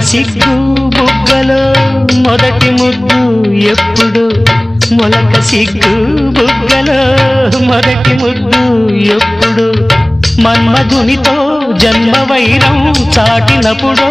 సిగ్గు బుగ్గలో మొదటి ముగ్గు ఎప్పుడు? మొలక సిగ్గు బుగ్గలో మొదటి ముగ్గు ఎప్పుడు? మన్మధునితో జన్మ వైరం చాటినప్పుడో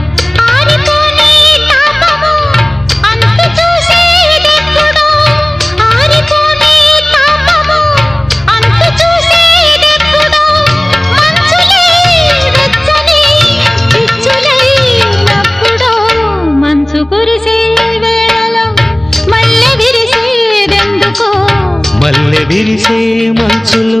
మల్లె విరిసే మంచులు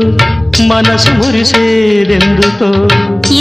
మనసు మురిసేదెందుకో?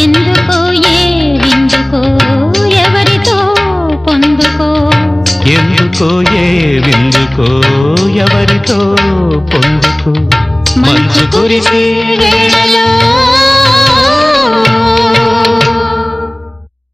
ఎందుకో ఏ విందుకో ఎవరితో పొందుకో? ఎందుకో ఏ విందుకో ఎవరితో పొందుకో? మంచు కురిసే వేళలో